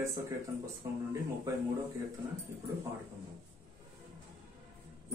క్రైస్తవ కీర్తన పుస్తకం నుండి ముప్పై మూడో కీర్తన ఇప్పుడు పాడుకుందాం.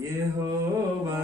యెహోవా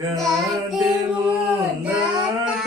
గద్దె ముందట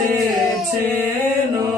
చేచెను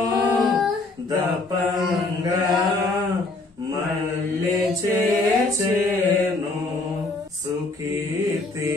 దపంగా మళ్ళీ చేచెను సుఖీతి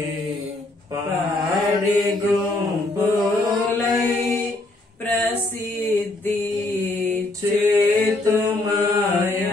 పాడి గుంపులై ప్రసిద్ధి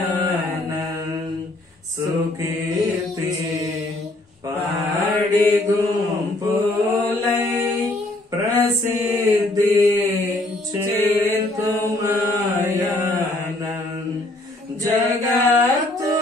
చేతుమాయనన్ సుకీర్తి పాడి గుంపులై ಸಿಂತು ಮಾಯಾನಂ ಜಗತ್ತು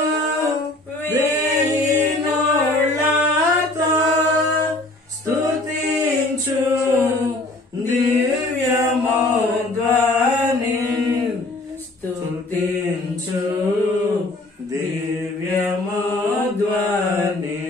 ವೇಯಿನೊಳ್ಳಾತೋ ಸ್ತುತಿಂಚು ದಿವ್ಯ ಮೌದ್ವಾನಿ ಸ್ತುತಿಂಚು ದಿವ್ಯ ಮೌದ್ವಾನಿ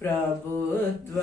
ಪ್ರಭುತ್ವ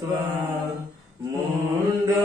ప్రభుత్వ ముండునంతకు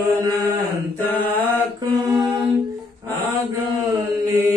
అగుని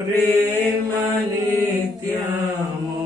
ప్రేమ నిత్యము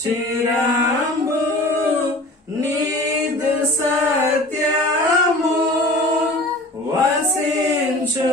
చిరాంబు నీదు సత్యము. వసించు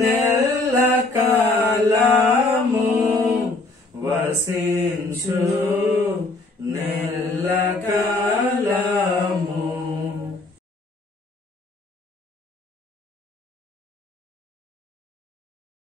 నెల్ల కాలము వసించు నెల్ల కాలము